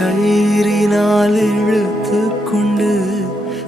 கயிறினால் இழுத்து கொண்டு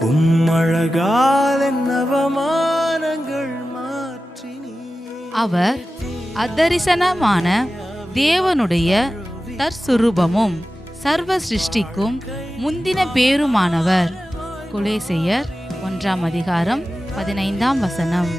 உம் அழகால் என் அவமானங்கள் மாற்றினீ அவர் அதரிசனமான தேவனுடைய தற்சுரூபமும் சர்வ சிருஷ்டிக்கும் முந்தின பேருமானவர். குலேசையர் ஒன்றாம் அதிகாரம் பதினைந்தாம் வசனம்.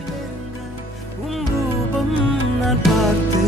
பார்த்து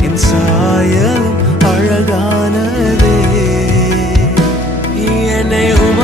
என்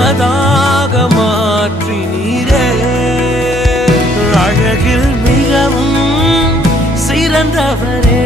என்னை உமதாக மாற்றி நீரே. அழகில் மிகவும் சிறந்தவரே.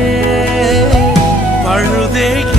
பழுதே